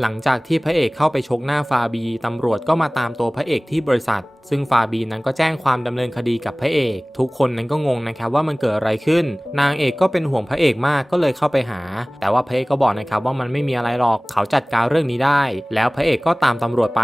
หลังจากที่พระเอกเข้าไปชกหน้าฟาบี ตำรวจก็มาตามตัวพระเอกที่บริษัท ซึ่งฟาบีนั้นก็แจ้งความดำเนินคดีกับพระเอก ทุกคนนั้นก็งงนะครับว่ามันเกิดอะไรขึ้น นางเอกก็เป็นห่วงพระเอกมากก็เลยเข้าไปหา แต่ว่าพระเอกก็บอกนะครับว่ามันไม่มีอะไรหรอก เขาจัดการเรื่องนี้ได้ แล้วพระเอกก็ตามตำรวจไป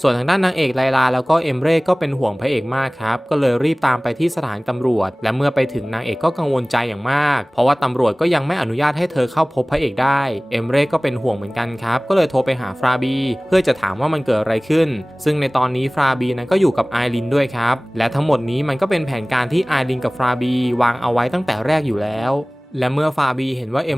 ส่วนทางด้านนางเอกไลลาแล้วก็เอมเร่ก็เป็นห่วงพระเอกมากครับ ก็เลยรีบตามไปที่สถานตำรวจ และเมื่อไปถึงนางเอกก็กังวลใจอย่างมาก เพราะว่าตำรวจก็ยังไม่อนุญาตให้เธอเข้าพบพระเอกได้ เอมเร่ก็เป็นห่วงเหมือนกันครับ ก็เลยโทรไปหาฟราบี เพื่อจะถามว่ามันเกิดอะไรขึ้น ซึ่งในตอนนี้ฟราบีนั้นก็อยู่กับไอรินด้วยครับ และทั้งหมดนี้มันก็เป็นแผนการที่ไอรินกับฟราบีวางเอาไว้ตั้งแต่แรกอยู่แล้ว และเมื่อฟาบีเห็นว่าเอ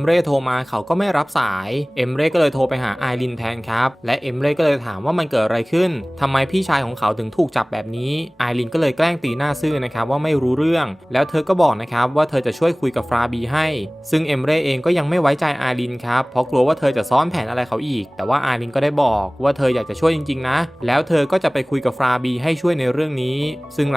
มเร่โทรมาเขาก็ไม่รับสายเอมเร่ก็เลยโทรไปหาไอรินแทนครับ และเอมเร่ก็เลยถามว่ามันเกิดอะไรขึ้นทำไมพี่ชายของเขาถึงถูกจับแบบนี้ไอรินก็เลยแกล้งตีหน้าซื่อนะครับว่าไม่รู้เรื่อง แล้วเธอก็บอกนะครับว่าเธอจะช่วยคุยกับฟาบีให้ ซึ่งเอมเร่เองก็ยังไม่ไว้ใจไอรินครับเพราะกลัวว่าเธอจะซ้อนแผนอะไรเขาอีก แต่ว่าไอรินก็ได้บอกว่าเธออยากจะช่วยจริงๆนะ แล้วเธอก็จะไปคุยกับฟาบีให้ช่วยในเรื่องนี้ ซึ่งห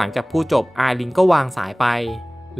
ลังจากพูดจบไอรินก็วางสายไป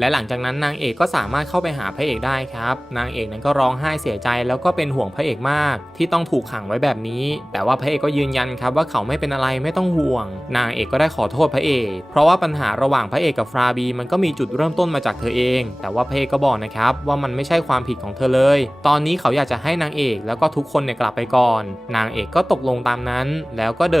และหลังจากนั้นนางเอกก็สามารถเข้าไปหาพระเอกได้ครับ นางเอกนั้นก็ร้องไห้เสียใจแล้วก็เป็นห่วงพระเอกมาก ที่ต้องถูกขังไว้แบบนี้ แต่ว่าพระเอกก็ยืนยันครับว่าเขาไม่เป็นอะไรไม่ต้องห่วง นางเอกก็ได้ขอโทษพระเอก เพราะว่าปัญหาระหว่างพระเอกกับฟราบีมันก็มีจุดเริ่มต้นมาจากเธอเอง แต่ว่าพระเอกก็บอกนะครับว่ามันไม่ใช่ความผิดของเธอเลย ตอนนี้เขาอยากจะให้นางเอกแล้วก็ทุกคนเนี่ยกลับไปก่อน นางเอกก็ตกลงตามนั้น แล้วก็เดิ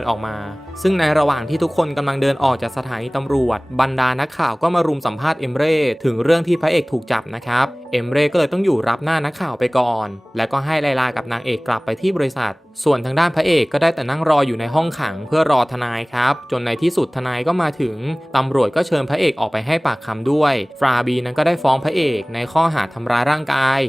นออกมา ซึ่งในระหว่างที่ทุกคนกำลังเดินออกจากสถานีตำรวจ บรรดานักข่าวก็มารุมสัมภาษณ์เอมเร่ถึงเรื่องที่พระเอกถูกจับนะครับ เอมเร่ก็เลยต้องอยู่รับหน้านักข่าวไปก่อน แล้วก็ให้ไลลากับนางเอกกลับไปที่บริษัท ส่วนทางด้านพระเอกก็ได้แต่นั่งรออยู่ในห้องขังเพื่อรอทนายครับ จนในที่สุดทนายก็มาถึงตำรวจก็เชิญพระเอกออกไปให้ปากคำด้วย ฟราบีนั้นก็ได้ฟ้องพระเอกในข้อหาทำร้ายร่างกาย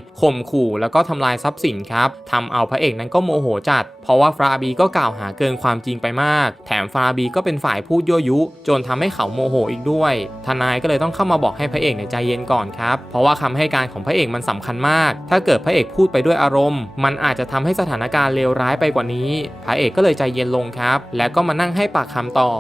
ข่มขู่แล้วก็ทำลายทรัพย์สินครับทำเอาพระเอกนั้นก็โมโหจัด เพราะว่าฟราบีก็กล่าวหาเกินความจริงไปมาก แถมฟราบีก็เป็นฝ่ายพูดยั่วยุ จนทำให้เขาโมโหอีกด้วย ทนายก็เลยต้องเข้ามาบอกให้พระเอกเนี่ยใจเย็นก่อนครับเพราะว่าคำให้การของพระเอกมันสำคัญมาก ถ้าเกิดพระเอกพูดไปด้วยอารมณ์ มันอาจจะทำให้สถานการณ์เลวร้ายไปกว่านี้ พระเอกก็เลยใจเย็นลงครับ แล้วก็มานั่งให้ปากคำต่อ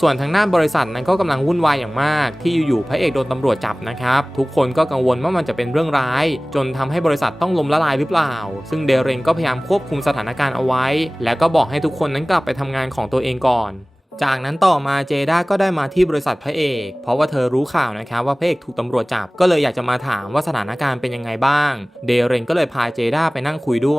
ส่วนทางหน้าบริษัทนั้นก็กำลังวุ่นวายอย่างมาก ที่อยู่ๆพระเอกโดนตำรวจจับนะครับ ทุกคนก็กังวลว่ามันจะเป็นเรื่องร้าย จนทำให้บริษัทต้องล้มละลายหรือเปล่า ซึ่งเดเรนก็พยายามควบคุมสถานการณ์เอาไว้ แล้วก็บอกให้ทุกคนนั้นกลับไปทำงานของตัวเองก่อน จากนั้นต่อมาเจด้าก็ได้มาที่บริษัทพระเอก เพราะว่าเธอรู้ข่าวนะครับว่าพระเอกถูกตำรวจจับ ก็เลยอยากจะมาถามว่าสถานการณ์เป็นยังไงบ้าง เดเรนก็เลยพาเจด้าไปนั่งคุยด้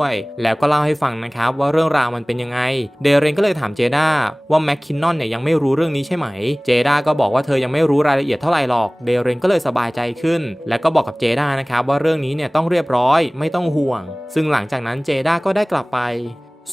วย แล้วก็เล่าให้ฟังนะครับว่าเรื่องราวมันเป็นยังไง เดเรนก็เลยถามเจด้าว่าแม็กคินนอนเนี่ยยังไม่รู้เรื่องนี้ใช่ไหม เจด้าก็บอกว่าเธอยังไม่รู้รายละเอียดเท่าไหร่หรอก เดเรนก็เลยสบายใจขึ้น แล้วก็บอกกับเจด้านะครับว่าเรื่องนี้เนี่ยต้องเรียบร้อยไม่ต้องห่วง ซึ่งหลังจากนั้นเจด้าก็ได้กลับไป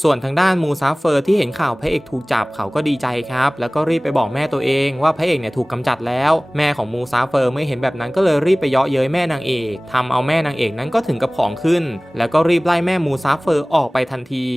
ส่วนทางด้านมูซาเฟอร์ที่เห็นข่าวพระเอกถูกจับเขาก็ดีใจครับ แล้วก็รีบไปบอกแม่ตัวเองว่าพระเอกเนี่ยถูกกำจัดแล้ว แม่ของมูซาเฟอร์ไม่เห็นแบบนั้นก็เลยรีบไปเยาะเย้ยแม่นางเอกทำเอาแม่นางเอกนั้นก็ถึงกับของขึ้น แล้วก็รีบไล่แม่มูซาเฟอร์ออกไปทันที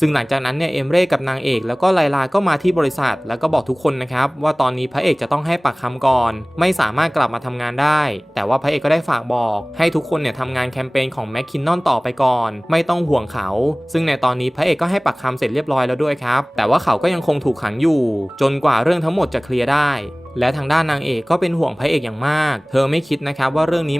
ซึ่งหลังจากนั้นเนี่ยเอมเร่กับนางเอกแล้วก็ไลลาก็มาที่บริษัท แล้วก็บอกทุกคนนะครับว่าตอนนี้พระเอกจะต้องให้ปากคำก่อน ไม่สามารถกลับมาทำงานได้ แต่ว่าพระเอกก็ได้ฝากบอก ให้ทุกคนเนี่ยทำงานแคมเปญของแมคคินนอนต่อไปก่อน ไม่ต้องห่วงเขา ซึ่งในตอนนี้พระเอกก็ให้ปากคำเสร็จเรียบร้อยแล้วด้วยครับแต่ว่าเขาก็ยังคงถูกขังอยู่ จนกว่าเรื่องทั้งหมดจะเคลียร์ได้ และทางด้านนางเอกก็เป็นห่วงพระเอกอย่างมาก เธอไม่คิดนะครับว่าเรื่องนี้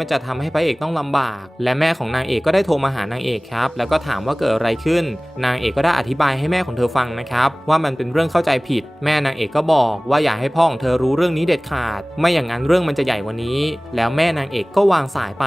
มันจะทำให้พระเอกต้องลำบาก และแม่ของนางเอกก็ได้โทรมาหานางเอกครับ แล้วก็ถามว่าเกิดอะไรขึ้น นางเอกก็ได้อธิบายให้แม่ของเธอฟังนะครับ ว่ามันเป็นเรื่องเข้าใจผิด แม่นางเอกก็บอกว่าอย่าให้พ่อของเธอรู้เรื่องนี้เด็ดขาด ไม่อย่างนั้นเรื่องมันจะใหญ่กว่านี้ แล้วแม่นางเอกก็วางสายไป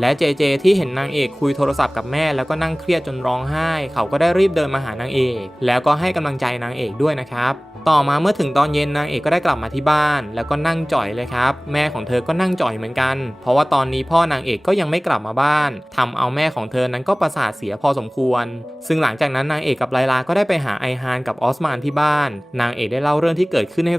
และเจเจที่เห็นนางเอกคุยโทรศัพท์กับแม่แล้วก็นั่งเครียดจนร้องไห้ เขาก็ได้รีบเดินมาหานางเอก แล้วก็ให้กำลังใจนางเอกด้วยนะครับ ต่อมาเมื่อถึงตอนเย็นนางเอกก็ได้กลับมาที่บ้าน แล้วก็นั่งจ่อยเลยครับ แม่ของเธอก็นั่งจ่อยเหมือนกัน เพราะว่าตอนนี้พ่อนางเอกก็ยังไม่กลับมาบ้านทำเอาแม่ของเธอนั้นก็ประสาทเสียพอสมควร ซึ่งหลังจากนั้นนางเอกกับไลลาก็ได้ไปหาไอฮานกับออสมานที่บ้าน นางเอกได้เล่าเรื่องที่เกิดขึ้นให้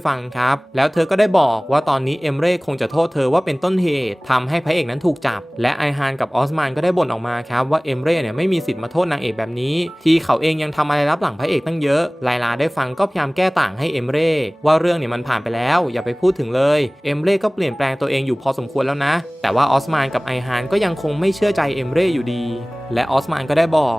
ฟังครับ แล้วเธอก็ได้บอกว่าตอนนี้เอมเร่คงจะโทษเธอว่าเป็นต้นเหตุทำให้พระเอกนั้นถูกจับ และไอฮานกับออสมานก็ได้บ่นออกมาครับว่าเอมเร่เนี่ยไม่มีสิทธิ์มาโทษนางเอกแบบนี้ ที่เขาเองยังทำอะไรรับหลังพระเอกตั้งเยอะไลลาได้ฟังก็พยายามแก้ต่างงให้เอมเร่ว่าเรื่องเนี่ยมันผ่านไปแล้ว อย่าไปพูดถึงเลยเอมเร่ก็เปลี่ยนแปลงตัวเองอยู่พอสมควรแล้วนะ แต่ว่าออสมานกับไอฮานก็ยังคงไม่เชื่อใจเอมเร่อยู่ดี และออสมานก็ได้บอก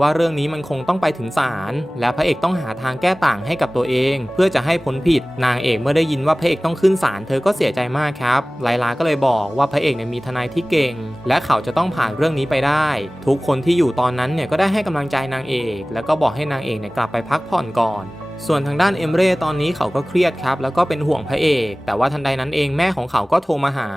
ว่าเรื่องนี้มันคงต้องไปถึงศาลและพระเอกต้องหาทางแก้ต่างให้กับตัวเอง เพื่อจะให้พ้นผิด นางเอกเมื่อได้ยินว่าพระเอกต้องขึ้นศาลเธอก็เสียใจมากครับไลลาก็เลยบอกว่าพระเอกเนี่ยมีทนายที่เก่ง และเขาจะต้องผ่านเรื่องนี้ไปได้ ทุกคนที่อยู่ตอนนั้นเนี่ยก็ได้ให้กำลังใจนางเอก แล้วก็บอกให้นางเอกเนี่ยกลับไปพักผ่อนก่อน ส่วนทางด้านเอมเร่ตอนนี้เขาก็เครียดครับ แล้วก็เป็นห่วงพระเอก แต่ว่าทันใดนั้นเองแม่ของเขาก็โทรมาหา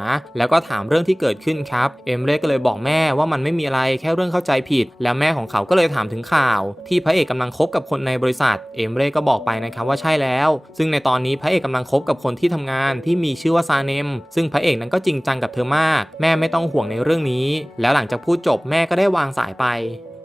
แล้วก็ถามเรื่องที่เกิดขึ้นครับ เอมเร่ก็เลยบอกแม่ว่ามันไม่มีอะไรแค่เรื่องเข้าใจผิด แล้วแม่ของเขาก็เลยถามถึงข่าว ที่พระเอกกำลังคบกับคนในบริษัท เอมเร่ก็บอกไปนะครับว่าใช่แล้ว ซึ่งในตอนนี้พระเอกกำลังคบกับคนที่ทำงานที่มีชื่อว่าซาเนม ซึ่งพระเอกนั้นก็จริงจังกับเธอมาก แม่ไม่ต้องห่วงในเรื่องนี้ แล้วหลังจากพูดจบแม่ก็ได้วางสายไป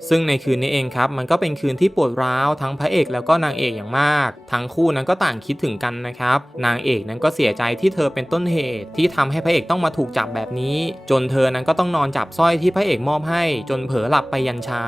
ซึ่งในคืนนี้เองครับ มันก็เป็นคืนที่ปวดร้าวทั้งพระเอกแล้วก็นางเอกอย่างมาก ทั้งคู่นั้นก็ต่างคิดถึงกันนะครับ นางเอกนั้นก็เสียใจที่เธอเป็นต้นเหตุ ที่ทำให้พระเอกต้องมาถูกจับแบบนี้ จนเธอนั้นก็ต้องนอนจับสร้อยที่พระเอกมอบให้ จนเผลอหลับไปยันเช้า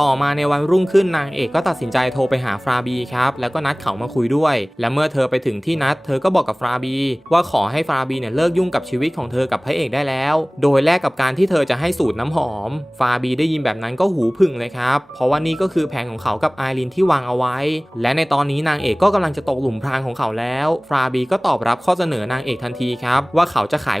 ต่อมาในวันรุ่งขึ้นนางเอกก็ตัดสินใจโทรไปหาฟราบีครับ แล้วก็นัดเขามาคุยด้วย และเมื่อเธอไปถึงที่นัด เธอก็บอกกับฟราบี ว่าขอให้ฟราบีเนี่ยเลิกยุ่งกับชีวิตของเธอกับพระเอกได้แล้ว โดยแลกกับการที่เธอจะให้สูตรน้ำหอม ฟราบีได้ยินแบบนั้นก็หูผึ่งเลยครับ เพราะว่านี่ก็คือแผนของเขากับไอรินที่วางเอาไว้ และในตอนนี้นางเอกก็กำลังจะตกหลุมพรางของเขาแล้ว ฟราบีก็ตอบรับข้อเสนอนางเอกทันทีครับ ว่าเขาจะขาย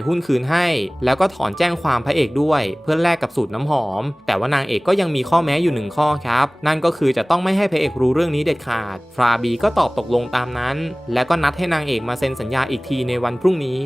หุ้นคืนให้ แล้วก็ถอนแจ้งความพระเอกด้วย เพื่อแลกกับสูตรน้ำหอม แต่ว่านางเอกก็ยังมีข้อแม้อยู่หนึ่งข้อครับ นั่นก็คือจะต้องไม่ให้พระเอกรู้เรื่องนี้เด็ดขาด ฟราบีก็ตอบตกลงตามนั้น แล้วก็นัดให้นางเอกมาเซ็นสัญญาอีกทีในวันพรุ่งนี้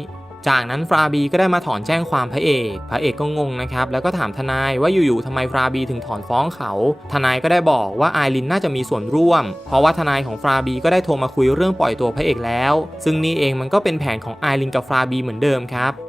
จากนั้นฟราบีก็ได้มาถอนแจ้งความพระเอก พระเอกก็งงนะครับ แล้วก็ถามทนายว่าอยู่ๆทำไมฟราบีถึงถอนฟ้องเขา ทนายก็ได้บอกว่าไอรินน่าจะมีส่วนร่วม เพราะว่าทนายของฟราบีก็ได้โทรมาคุยเรื่องปล่อยตัวพระเอกแล้ว ซึ่งนี่เองมันก็เป็นแผนของไอรินกับฟราบีเหมือนเดิมครับ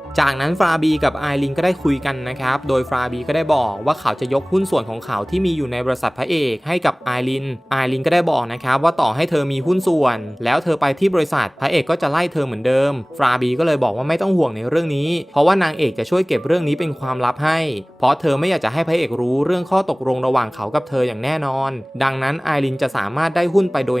จากนั้นฟราบีกับไอรินก็ได้คุยกันนะครับ โดยฟราบีก็ได้บอกว่าเขาจะยกหุ้นส่วนของเขาที่มีอยู่ในบริษัทพระเอกให้กับไอริน ไอรินก็ได้บอกนะครับว่าต่อให้เธอมีหุ้นส่วน แล้วเธอไปที่บริษัทพระเอกก็จะไล่เธอเหมือนเดิม ฟราบีก็เลยบอกว่าไม่ต้องห่วงในเรื่องนี้ เพราะว่านางเอกจะช่วยเก็บเรื่องนี้เป็นความลับให้ เพราะเธอไม่อยากจะให้พระเอกรู้เรื่องข้อตกลงระหว่างเขากับเธออย่างแน่นอน ดังนั้นไอรินจะสามารถได้หุ้นไปโดย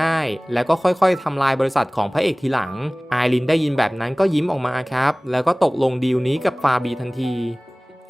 ง่าย แล้วก็ค่อยๆทำลายบริษัทของพระเอกทีหลัง ไอรินได้ยินแบบนั้นก็ยิ้มออกมาครับ แล้วก็ตกลงดีลนี้กับฟาบีทันที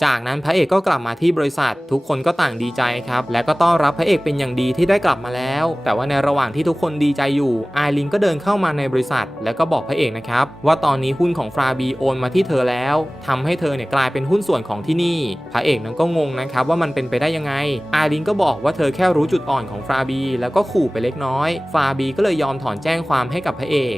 จากนั้นพระเอกก็กลับมาที่บริษัท ทุกคนก็ต่างดีใจครับ และก็ต้อนรับพระเอกเป็นอย่างดีที่ได้กลับมาแล้ว แต่ว่าในระหว่างที่ทุกคนดีใจอยู่ไอรินก็เดินเข้ามาในบริษัท แล้วก็บอกพระเอกนะครับว่าตอนนี้หุ้นของฟราบีโอนมาที่เธอแล้วทำให้เธอเนี่ยกลายเป็นหุ้นส่วนของที่นี่ พระเอกนั้นก็งงนะครับว่ามันเป็นไปได้ยังไงไอรินก็บอกว่าเธอแค่รู้จุดอ่อนของฟราบีแล้วก็ขู่ไปเล็กน้อยฟราบีก็เลยยอมถอนแจ้งความให้กับพระเอก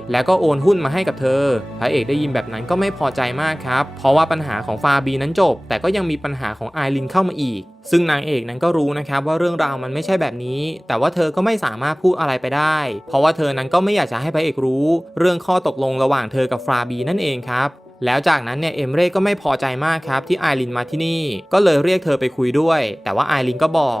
แล้วก็โอนหุ้นมาให้กับเธอ พระเอกได้ยินแบบนั้นก็ไม่พอใจมากครับเพราะว่าปัญหาของฟราบีนั้นจบแต่ก็ยังมีปัญหาของไอรินเข้ามาอีก ซึ่งนางเอกนั้นก็รู้นะครับว่าเรื่องราวมันไม่ใช่แบบนี้ แต่ว่าเธอก็ไม่สามารถพูดอะไรไปได้ เพราะว่าเธอนั้นก็ไม่อยากจะให้พระเอกรู้ เรื่องข้อตกลงระหว่างเธอกับฟราบีนั่นเองครับ แล้วจากนั้นเนี่ยเอมเร่ก็ไม่พอใจมากครับที่ไอรินมาที่นี่ ก็เลยเรียกเธอไปคุยด้วย แต่ว่าไอรินก็บอก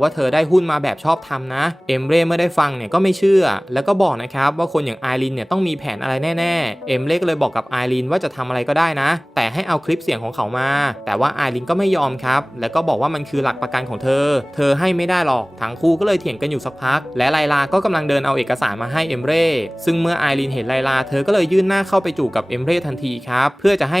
ว่าเธอได้หุ้นมาแบบชอบทำนะ เอมเร่เมื่อได้ฟังเนี่ยก็ไม่เชื่อ แล้วก็บอกนะครับว่าคนอย่างไอรินเนี่ยต้องมีแผนอะไรแน่ๆ เอมเร่ก็เลยบอกกับไอรินว่าจะทำอะไรก็ได้นะ แต่ให้เอาคลิปเสียงของเขามา แต่ว่าไอรินก็ไม่ยอมครับ แล้วก็บอกว่ามันคือหลักประกันของเธอ เธอให้ไม่ได้หรอก ทั้งคู่ก็เลยเถียงกันอยู่สักพัก และไลลาก็กำลังเดินเอาเอกสารมาให้เอมเร่ ซึ่งเมื่อไอรินเห็นไลลาเธอก็เลยยื่นหน้าเข้าไปจูบกับเอมเร่ทันทีครับ เพื่อจะให้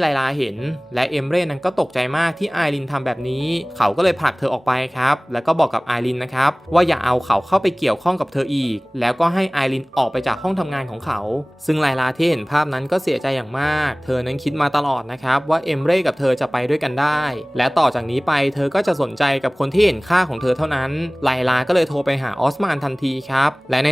ไลลาเห็น และเอมเร่นั้นก็ตกใจมากที่ไอรินทำแบบนี้ เขาก็เลยผลักเธอออกไปครับ แล้วก็บอกกับไอรินนะครับว่าอย่าเอาเขาเข้าไปเกี่ยวข้องกับเธออีก แล้วก็ให้ไอรินออกไปจากห้องทำงานของเขา ซึ่งไลลาที่เห็นภาพนั้นก็เสียใจอย่างมาก เธอนั้นคิดมาตลอดนะครับว่าเอมเร่กับเธอจะไปด้วยกันได้ และต่อจากนี้ไปเธอก็จะสนใจกับคนที่เห็นค่าของเธอเท่านั้น ไลลาก็เลยโทรไปหาออสมานทันทีครับ และใน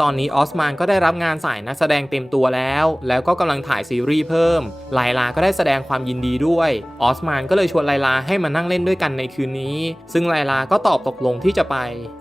ตอนนี้ออสมานก็ได้รับงานสายนักแสดงเต็มตัวแล้ว แล้วก็กำลังถ่ายซีรีส์เพิ่ม ไลลาก็ได้แสดงความยินดีด้วย ออสมานก็เลยชวนไลลาให้มานั่งเล่นด้วยกันในคืนนี้ ซึ่งไลลาก็ตอบตกลงที่จะไป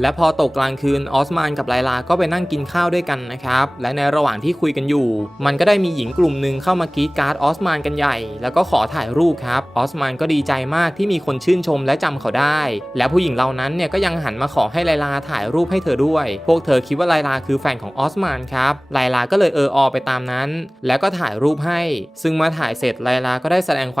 และพอตกกลางคืนออสมานกับไลลาก็ไปนั่งกินข้าวด้วยกันนะครับ และในระหว่างที่คุยกันอยู่ มันก็ได้มีหญิงกลุ่มหนึ่งเข้ามากรีดการ์ดออสมานกันใหญ่ แล้วก็ขอถ่ายรูปครับ ออสมานก็ดีใจมากที่มีคนชื่นชมและจำเขาได้ และผู้หญิงเหล่านั้นเนี่ยก็ยังหันมาขอให้ไลลาถ่ายรูปให้เธอด้วย พวกเธอคิดว่าไลลาคือแฟนของออสมานครับ ไลลาก็เลยเอออไปตามนั้น แล้วก็ถ่ายรูปให้ ซึ่งเมื่อถ่ายเสร็จไลลาก็ได้แสดงคว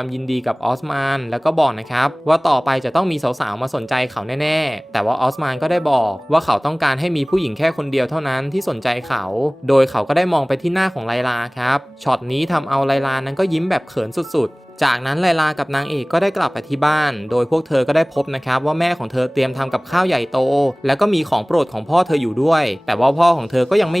ามยินดีกับออสมาน แล้วก็บอกนะครับว่าต่อไปจะต้องมีสาวๆมาสนใจเขาแน่ๆ แต่ว่าออสมานก็ได้บอกว่าเขาต้องการให้มีผู้หญิงแค่คนเดียวเท่านั้นที่สนใจเขา โดยเขาก็ได้มองไปที่หน้าของไลลาครับ ช็อตนี้ทำเอาไลลานั้นก็ยิ้มแบบเขินสุด จากนั้นไลลากับนางเอกก็ได้กลับไปที่บ้าน โดยพวกเธอก็ได้พบนะครับว่าแม่ของเธอเตรียมทำกับข้าวใหญ่โต แล้วก็มีของโปรดของพ่อเธออยู่ด้วย แต่ว่าพ่อของเธอก็ยังไม่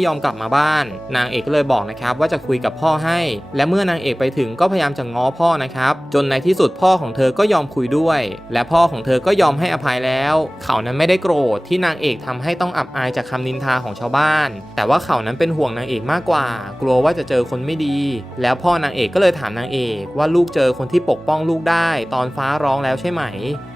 ยอมกลับมาบ้าน นางเอกก็เลยบอกนะครับว่าจะคุยกับพ่อให้ และเมื่อนางเอกไปถึงก็พยายามจะง้อพ่อนะครับ จนในที่สุดพ่อของเธอก็ยอมคุยด้วย และพ่อของเธอก็ยอมให้อภัยแล้ว เขานั้นไม่ได้โกรธที่นางเอกทำให้ต้องอับอายจากคำนินทาของชาวบ้าน แต่ว่าเขานั้นเป็นห่วงนางเอกมากกว่า กลัวว่าจะเจอคนไม่ดี แล้วพ่อนางเอกก็เลยถามนางเอกว่าลูกเจออคนที่ปกป้องลูกได้ ตอนฟ้าร้องแล้วใช่ไหม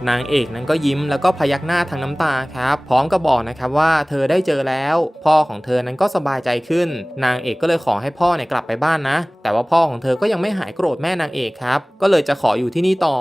นางเอกนั้นก็ยิ้มแล้วก็พยักหน้าทางน้ำตาครับ พร้อมกับบอกนะครับว่าเธอได้เจอแล้ว พ่อของเธอนั้นก็สบายใจขึ้น นางเอกก็เลยขอให้พ่อเนี่ยกลับไปบ้านนะ แต่ว่าพ่อของเธอก็ยังไม่หายโกรธแม่นางเอกครับก็เลยจะขออยู่ที่นี่ต่อ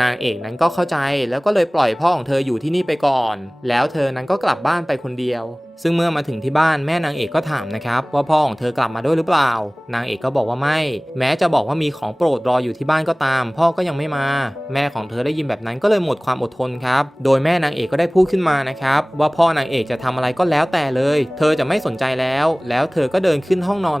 นางเอกนั้นก็เข้าใจแล้วก็เลยปล่อยพ่อของเธออยู่ที่นี่ไปก่อน แล้วเธอนั้นก็กลับบ้านไปคนเดียวซึ่งเมื่อมาถึงที่บ้านแม่นางเอกก็ถามนะครับว่าพ่อของเธอกลับมาด้วยหรือเปล่า นางเอกก็บอกว่าไม่ แม้จะบอกว่ามีของโปรดรออยู่ที่บ้านก็ตาม พ่อก็ยังไม่มา แม่ของเธอได้ยินแบบนั้นก็เลยหมดความอดทนครับ โดยแม่นางเอกก็ได้พูดขึ้นมานะครับว่าพ่อนางเอกจะทำอะไรก็แล้วแต่เลย เธอจะไม่สนใจแล้ว แล้วเธอก็เดินขึ้นห้องนอน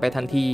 ไปทันที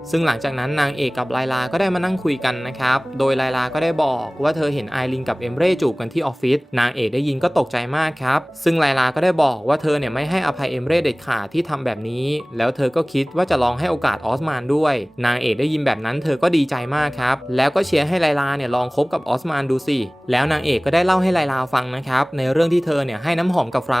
ซึ่งหลังจากนั้นนางเอกกับไลลาก็ได้มานั่งคุยกันนะครับ โดยไลลาก็ได้บอกว่าเธอเห็นไอรินกับเอมเร่จูบกันที่ออฟฟิศ นางเอกได้ยินก็ตกใจมากครับ ซึ่งไลลาก็ได้บอกว่าเธอเนี่ยไม่ให้อภัยเอมเร่เด็ดขาดที่ทำแบบนี้ แล้วเธอก็คิดว่าจะลองให้โอกาสออสมานด้วย นางเอกได้ยินแบบนั้นเธอก็ดีใจมากครับ แล้วก็เชียร์ให้ไลลาเนี่ยลองคบกับออสมานดูสิ แล้วนางเอกก็ได้เล่าให้ไลลาฟังนะครับในเรื่องที่เธอเนี่ยให้น้ำหอมกับฟรา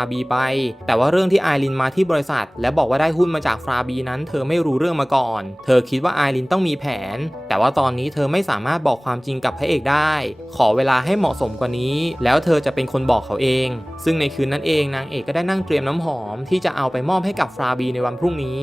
บีไป แต่ว่าเรื่องที่ไอรินมาที่บริษัท และบอกว่าได้หุ้นมาจากฟราบีนั้น เธอไม่รู้เรื่องมาก่อน เธอคิดิดว่าไอรินต้องมีแผน แต่ว่าตอนนี้เธอไม่สามารถบอกความจริงกับพระเอกได้ ขอเวลาให้เหมาะสมกว่านี้ แล้วเธอจะเป็นคนบอกเขาเอง ซึ่งในคืนนั้นเองนางเอกก็ได้นั่งเตรียมน้ำหอมที่จะเอาไปมอบให้กับฟราบีในวันพรุ่งนี้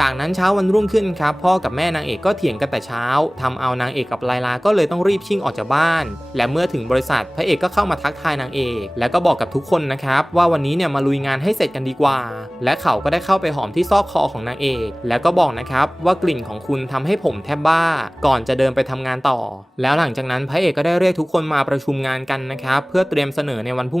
จากนั้นเช้าวันรุ่งขึ้นครับพ่อกับแม่นางเอกก็เถียงกันแต่เช้าทำเอานางเอกกับไลลาก็เลยต้องรีบชิ่งออกจากบ้าน และเมื่อถึงบริษัทพระเอกก็เข้ามาทักทายนางเอก แล้วก็บอกกับทุกคนนะครับว่าวันนี้เนี่ยมาลุยงานให้เสร็จกันดีกว่า และเขาก็ได้เข้าไปหอมที่ซอกคอของนางเอก แล้วก็บอกนะครับว่ากลิ่นของคุณทำให้ผมแทบบ้า ก่อนจะเดินไปทำงานต่อ แล้วหลังจากนั้นพระเอกก็ได้เรียกทุกคนมาประชุมงานกันนะครับเพื่อเตรียมเสนอในวันพรุ่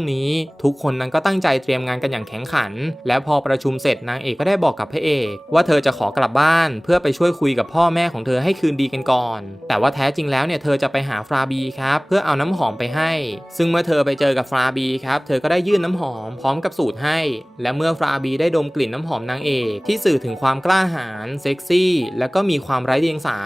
งนี้ ทุกคนนั้นก็ตั้งใจเตรียมงานกันอย่างแข็งขัน และพอประชุมเสร็จนางเอกก็ได้บอกกับพระเอก ว่าเธอจะขอกลับบ้าน เพื่อไปช่วยคุยกับพ่อแม่ของเธอให้คืนดีกันก่อน แต่ว่าแท้จริงแล้วเนี่ยเธอจะไปหาฟราบีครับเพื่อเอาน้ำหอมไปให้ ซึ่งเมื่อเธอไปเจอกับฟราบีครับเธอก็ได้ยื่นน้ำหอมพร้อมกับสูตรให้ และเมื่อฟราบีได้ดมกลิ่นน้ำหอมนางเอกที่สื่อถึงความกล้าหาญเซ็กซี่ และก็มีความไร้เดียงสา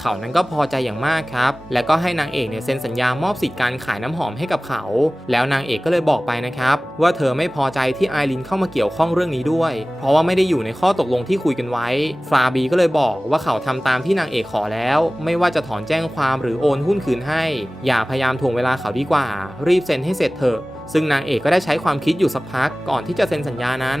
เขานั้นก็พอใจอย่างมากครับ แล้วก็ให้นางเอกเนี่ยเซ็นสัญญามอบสิทธิ์การขายน้ำหอมให้กับเขา แล้วนางเอกก็เลยบอกไปนะครับว่าเธอไม่พอใจที่ไอรินเข้ามาเกี่ยวข้องเรื่องนี้ด้วย เพราะว่าไม่ได้อยู่ในข้อตกลงที่คุยกันไว้ฟราบีก็เลยบอกว่าเขาทำตามที่นางเอกขอแล้ว ไม่ว่าจะถอนแจ้งความหรือโอนหุ้นคืนให้ อย่าพยายามถ่วงเวลาเขาดีกว่า รีบเซ็นให้เสร็จเถอะซึ่งนางเอกก็ได้ใช้ความคิดอยู่สักพักก่อนที่จะเซ็นสัญญานั้น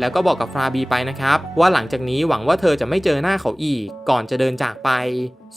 แล้วก็บอกกับฟราบีไปนะครับ ว่าหลังจากนี้หวังว่าเธอจะไม่เจอหน้าเขาอีก ก่อนจะเดินจากไป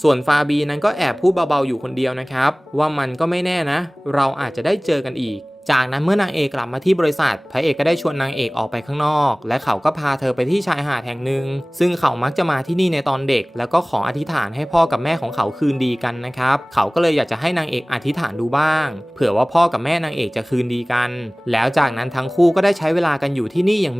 ส่วนฟาบีนั้นก็แอบพูดเบาๆอยู่คนเดียวนะครับ ว่ามันก็ไม่แน่นะ เราอาจจะได้เจอกันอีก จากนั้นเมื่อนางเอกกลับมาที่บริษัท พระเอกก็ได้ชวนนางเอกออกไปข้างนอก และเขาก็พาเธอไปที่ชายหาดแห่งหนึ่ง ซึ่งเขามักจะมาที่นี่ในตอนเด็ก แล้วก็ขออธิษฐานให้พ่อกับแม่ของเขาคืนดีกันนะครับ เขาก็เลยอยากจะให้นางเอกอธิษฐานดูบ้าง เผื่อว่าพ่อกับแม่นางเอกจะคืนดีกัน แล้วจากนั้นทั้งคู่ก็ได้ใช้เวลากันอยู่ที่นี่อย่าง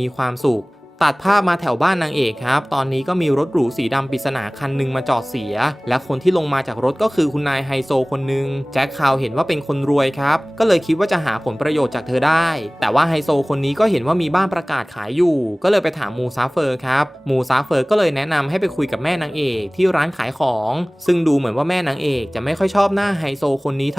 มีความสุข ตัดภาพมาแถวบ้านนางเอกครับ ตอนนี้ก็มีรถหรูสีดำปริศนาคันหนึ่งมาจอดเสีย และคนที่ลงมาจากรถก็คือคุณนายไฮโซคนหนึ่งแจ็คคาวเห็นว่าเป็นคนรวยครับ ก็เลยคิดว่าจะหาผลประโยชน์จากเธอได้ แต่ว่าไฮโซคนนี้ก็เห็นว่ามีบ้านประกาศขายอยู่ ก็เลยไปถามมูซาเฟอร์ครับ มูซาเฟอร์ก็เลยแนะนำให้ไปคุยกับแม่นางเอกที่ร้านขายของ ซึ่งดูเหมือนว่าแม่นางเอกจะไม่ค่อยชอบหน้าไฮโซคนนี้เ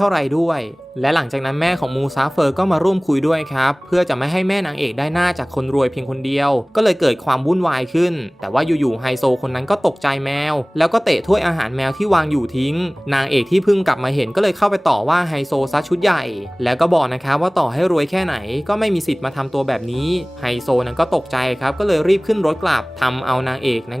ท่าไหร่ด้วย และหลังจากนั้นแม่ของมูซาเฟอร์ก็มาร่วมคุยด้วยครับ เพื่อจะไม่ให้แม่นางเอกได้หน้าจากคนรวยเพียงคนเดียว ก็เลยเกิดความวุ่นวายขึ้น แต่ว่าอยู่ๆไฮโซคนนั้นก็ตกใจแมว แล้วก็เตะถ้วยอาหารแมวที่วางอยู่ทิ้ง นางเอกที่เพิ่งกลับมาเห็นก็เลยเข้าไปต่อว่าไฮโซซัดชุดใหญ่ แล้วก็บอกนะครับว่าต่อให้รวยแค่ไหน ก็ไม่มีสิทธิ์มาทำตัวแบบนี้ ไฮโซนั้นก็ตกใจครับ ก็เลยรีบขึ้นรถกลับทำเอานางเอกนั้น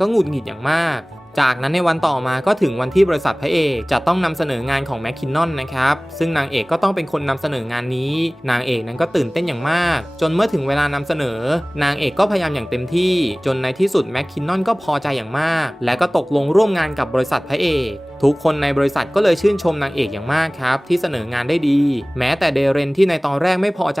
ก็หงุดหงิดอย่างมาก จากนั้นในวันต่อมาก็ถึงวันที่บริษัทพระเอกจะต้องนำเสนองานของแมคคินนอนนะครับ ซึ่งนางเอกก็ต้องเป็นคนนำเสนองานนี้ นางเอกนั้นก็ตื่นเต้นอย่างมาก จนเมื่อถึงเวลานำเสนอ นางเอกก็พยายามอย่างเต็มที่ จนในที่สุดแมคคินนอนก็พอใจอย่างมาก และก็ตกลงร่วมงานกับบริษัทพระเอก ทุกคนในบริษัทก็เลยชื่นชมนางเอกอย่างมากครับ ที่เสนองานได้ดี แม้แต่เดเรนที่ในตอนแรกไม่พอใจ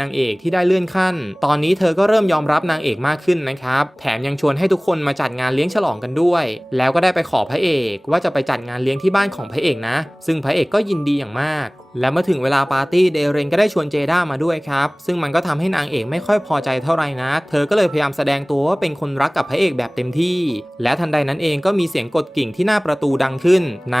นางเอกที่ได้เลื่อนขั้น ตอนนี้เธอก็เริ่มยอมรับนางเอกมากขึ้นนะครับ แถมยังชวนให้ทุกคนมาจัดงานเลี้ยงฉลองกันด้วย แล้วก็ได้ไปขอพระเอกว่าจะไปจัดงานเลี้ยงที่บ้านของพระเอกนะ ซึ่งพระเอกก็ยินดีอย่างมาก และเมื่อถึงเวลาปาร์ตี้เดเรนก็ได้ชวนเจด้ามาด้วยครับ ซึ่งมันก็ทำให้นางเอกไม่ค่อยพอใจเท่าไหร่นักเธอก็เลยพยายามแสดงตัวว่าเป็นคนรักกับพระเอกแบบเต็มที่ และทันใดนั้นเองก็มีเสียงกดกิ่งที่หน้าประตูดังขึ้น นา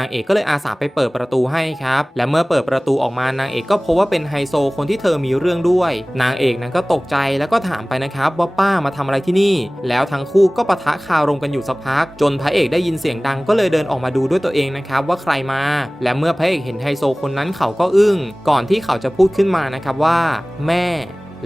งเอกก็เลยอาสาไปเปิดประตูให้ครับ และเมื่อเปิดประตูออกมานางเอกก็พบว่าเป็นไฮโซคนที่เธอมีเรื่องด้วย นางเอกนั้นก็ตกใจแล้วก็ถามไปนะครับว่าป้ามาทำอะไรที่นี่ แล้วทั้งคู่ก็ปะทะคารมกันอยู่สักพัก จนพระเอกได้ยินเสียงดังก็เลยเดินออกมาดูด้วยตัวเองนะครับว่าใครมา และเมื่อพระเอกเห็นไฮโซคนนั้นเขาก็อึ้ง ก่อนที่เขาจะพูดขึ้นมานะครับว่า แม่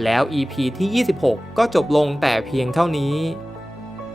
แล้ว EP ที่ 26 ก็จบลงแต่เพียงเท่านี้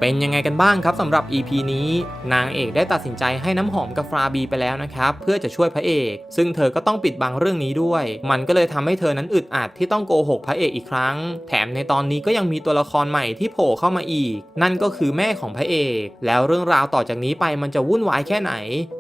เป็นยังไงกันบ้างครับสำหรับ EP นี้ นางเอกได้ตัดสินใจให้น้ำหอมกับฟราบีไปแล้วนะครับ เพื่อจะช่วยพระเอก ซึ่งเธอก็ต้องปิดบังเรื่องนี้ด้วย มันก็เลยทำให้เธอนั้นอึดอัดที่ต้องโกหกพระเอกอีกครั้ง แถมในตอนนี้ก็ยังมีตัวละครใหม่ที่โผล่เข้ามาอีก นั่นก็คือแม่ของพระเอก แล้วเรื่องราวต่อจากนี้ไปมันจะวุ่นวายแค่ไหน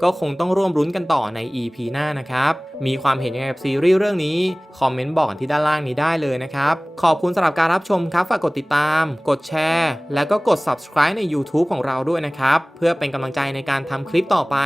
ก็คงต้องร่วมรุ้นกันต่อใน EP หน้านะครับมีความเห็นยังไงกับซีรีส์เรื่องนี้คอมเมนต์บอกที่ด้านล่างนี้ได้เลยนะครับขอบคุณสำหรับการรับชมครับฝากกดติดตาม กดแชร์ แล้วก็กด subscribe ใน YouTube ของเราด้วยนะครับ เพื่อเป็นกำลังใจในการทำคลิปต่อไป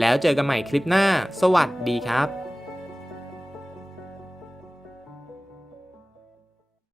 แล้วเจอกันใหม่คลิปหน้า สวัสดีครับ